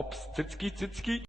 Ops, cycki, cycki.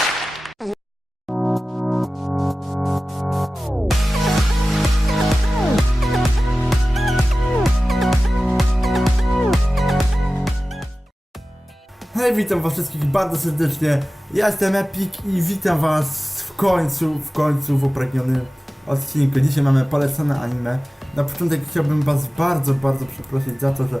Hej, witam was wszystkich bardzo serdecznie. Ja jestem Epic i witam was w końcu, w końcu w upragnionym odcinku. Dzisiaj mamy polecone anime. Na początek chciałbym was bardzo, bardzo przeprosić za to, że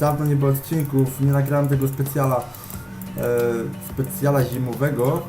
dawno nie było odcinków, nie nagrałem tego specjala, e, specjala zimowego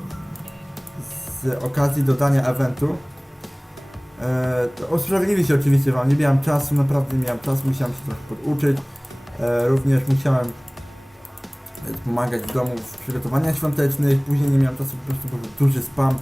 z okazji dodania eventu. E, to usprawiedliwię się oczywiście wam, nie miałem czasu, naprawdę nie miałem czasu, musiałem się trochę poduczyć. E, również musiałem pomagać w domu w przygotowaniach świątecznych, później nie miałem czasu, po prostu był duży spam,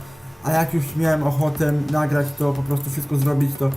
a jak już miałem ochotę nagrać to, po prostu wszystko zrobić, to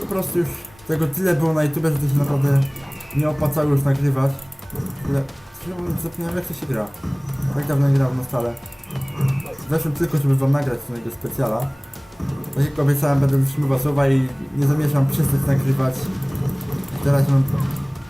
po prostu już tego tyle było na YouTube, że to się naprawdę nie opłacało już nagrywać. Mówiąc, zapomniałem jak to się gra. Tak dawno nie grałem na stale. Weszłem tylko, żeby wam nagrać tego specjala. Tak jak obiecałem, będę wytrzymywał słowa i nie zamierzam przestać nagrywać. Teraz mam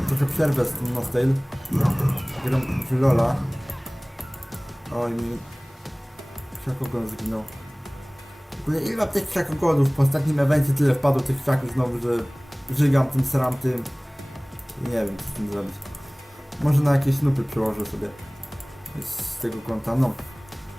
trochę przerwę z tym Nostale. Gram w Lola. Oj mi... Krzakogon zginął. Ile mam tych krzakogonów? Po ostatnim evencie tyle wpadło tych krzaków znowu, że żygam tym, sram tym. Nie wiem co z tym zrobić. Może na jakieś nupy przełożę sobie z tego konta, no.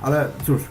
Ale cóż.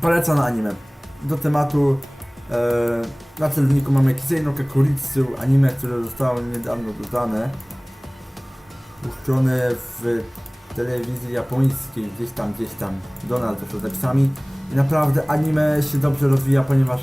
Polecam na anime. Do tematu e, na celowniku mamy Kisei no Kakuritsu, anime, które zostało niedawno dodane. Puszczone w telewizji japońskiej, gdzieś tam, gdzieś tam. Donald to z napisami. I naprawdę anime się dobrze rozwija, ponieważ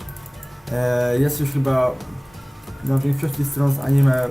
e, jest już chyba na większości stron z anime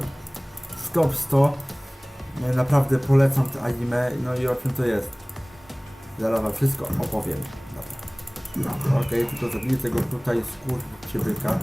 w top 100. E, naprawdę polecam te anime, no i o czym to jest. Zaraz wam wszystko opowiem. Dobra. Okej, tylko zabiję tego tutaj skurczybyka.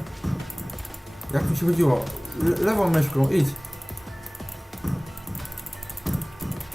Jak tu się chodziło? Le lewą myszką, idź.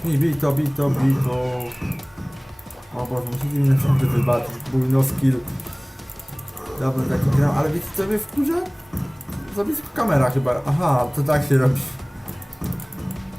Bij, bij to, bij to, bij to. O Boże, musicie mi naprawdę wybaczyć, mój no skill. Dawno taki gram, ale wiecie co mnie wkurza? Blisko kamera chyba. Aha, to tak się robi.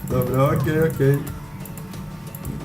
Dobra, okej, okej.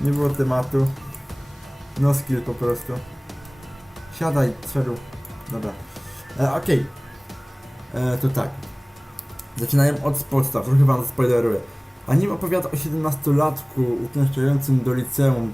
Nie było tematu. No skill po prostu. Siadaj, celu. Dobra. E, Okej. E, To tak. Zaczynałem od podstaw, trochę wam spoileruję. Anime opowiada o 17-latku uczęszczającym do liceum.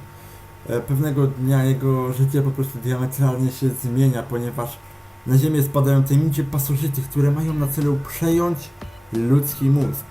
E, Pewnego dnia jego życie po prostu diametralnie się zmienia, ponieważ na ziemię spadają tajemnicze pasożyty, które mają na celu przejąć ludzki mózg.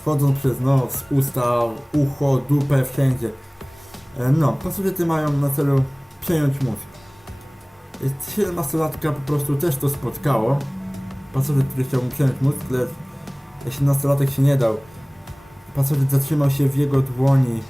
Wchodzą przez nos, usta, ucho, dupę, wszędzie. E, No, pasożyty mają na celu przejąć mózg. 17-latka po prostu też to spotkało. Pasożyt, który chciał mu przejąć mózg, lecz 17-latek się nie dał. Pasożyt zatrzymał się w jego dłoni,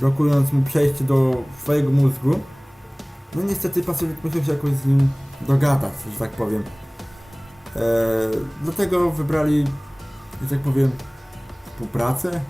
blokując mu przejście do swojego mózgu. No niestety pasożyt musiał się jakoś z nim dogadać, że tak powiem. Eee, dlatego wybrali, że tak powiem, współpracę.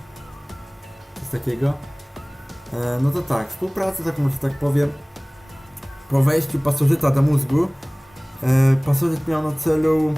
Coś takiego. Eee, no to tak, współpracę taką, że tak powiem. Po wejściu pasożyta do mózgu, e, pasożyt miał na celu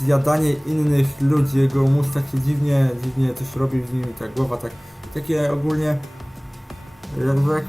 zjadanie innych ludzi. Jego mózg tak się dziwnie, dziwnie coś robił z nimi, tak głowa tak, takie ogólnie,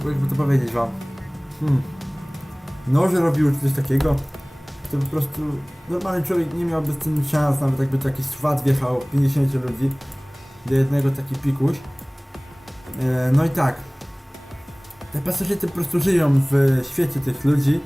jakby to powiedzieć wam, hmm, noże robiły czy coś takiego, to po prostu normalny człowiek nie miałby z tym szans, nawet jakby to jakiś swat wjechał 50 ludzi do jednego taki pikuś. E, no i tak, te pasożyty po prostu żyją w świecie tych ludzi.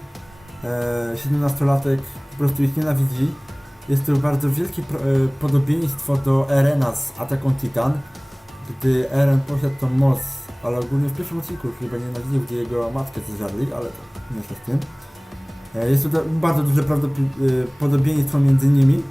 E, 17-latek po prostu ich nienawidzi. Jest to bardzo wielkie e, podobieństwo do Erena z Attack Titan, gdy Eren poszedł tą moc, ale ogólnie w pierwszym odcinku chyba nienawidził, gdzie jego matkę zeżarli, ale to z tym. E, jest to bardzo duże prawdopod- e, między nimi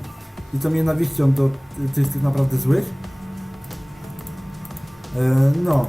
i tą nienawiścią do tych, tych naprawdę złych. E, no,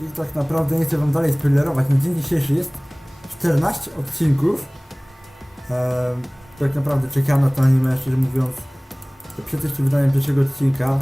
i tak naprawdę nie chcę wam dalej spoilerować. Na dzień dzisiejszy jest 14 odcinków. Tak naprawdę czekam na to anime, szczerze mówiąc. Przed jeszcze wydaniem pierwszego odcinka,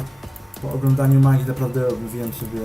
po oglądaniu mangi naprawdę mówiłem sobie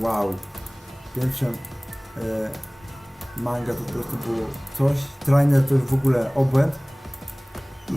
wow. Pierwsze e, manga to po prostu było coś. Trainer to już w ogóle obłęd.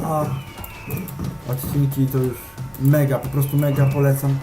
A odcinki to już mega, po prostu mega polecam.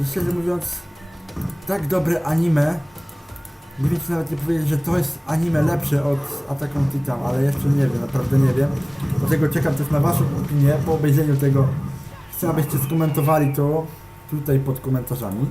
I szczerze mówiąc, tak dobre anime. Nie wiem, czy nawet nie powiedzieć, że to jest anime lepsze od Attack on Titan, ale jeszcze nie wiem, naprawdę nie wiem. Dlatego czekam też na Waszą opinię po obejrzeniu tego. Chcę, abyście skomentowali to tutaj pod komentarzami.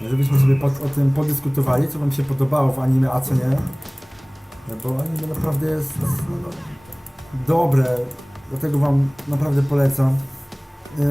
Żebyśmy sobie pod, o tym podyskutowali, co Wam się podobało w anime, a co nie. Bo anime naprawdę jest no, no, dobre, dlatego Wam naprawdę polecam. Yy,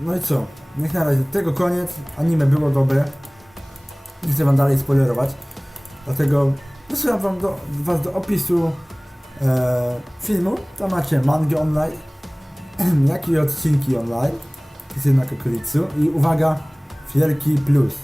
No i co? Niech na razie tego koniec. Anime było dobre. Nie chcę wam dalej spoilerować. Dlatego wysyłam wam do, was do opisu e, filmu. Tam macie mangę online, jak i odcinki online. Jest na Kokuricu. I uwaga, wielki plus.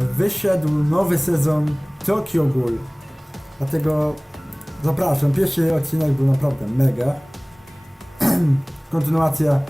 Wyszedł nowy sezon Tokyo Ghoul. Dlatego zapraszam. Pierwszy odcinek był naprawdę mega. Kontynuacja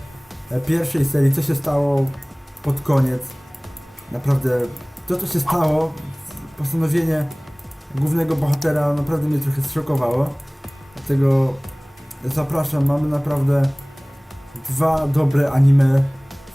e, pierwszej serii, co się stało pod koniec. Naprawdę to, co się stało, postanowienie głównego bohatera naprawdę mnie trochę zszokowało. Dlatego zapraszam, mamy naprawdę dwa dobre anime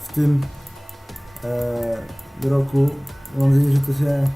w tym e, roku. Mam nadzieję, że to się,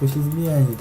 to się zmieni.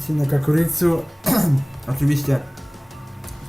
Dzisiaj na Kakuricu. Oczywiście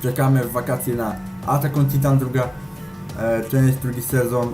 czekamy w wakacje na Attack on Titan, druga e, część, drugi sezon.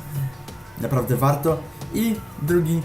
Naprawdę warto. I drugi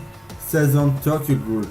sezon Tokyo Ghoul.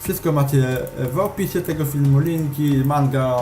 Wszystko macie w opisie tego filmu, linki, manga,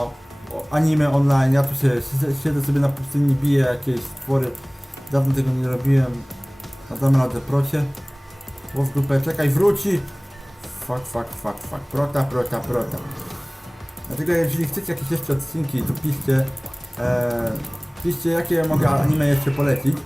anime online. Ja tu się siedzę sobie na pustyni, biję jakieś stwory. Dawno tego nie robiłem. A dam radę procie. Łow dupę, czekaj, wróci! Fuck, fuck, fuck, fuck. Prota, prota, prota. Dlatego jeżeli chcecie jakieś jeszcze odcinki, to piszcie. E, piszcie jakie mogę anime jeszcze polecić.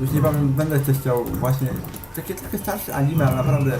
Już niebawem będę też chciał właśnie takie trochę starsze anime, ale naprawdę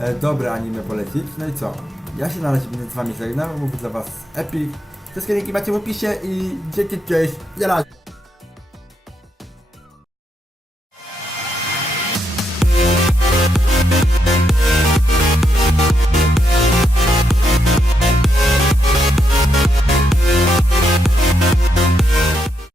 e, dobre anime polecić. No i co? Ja się na razie będę z wami żegnał, mówię dla was Epic. Wszystkie linki macie w opisie i dzięki, cześć, na.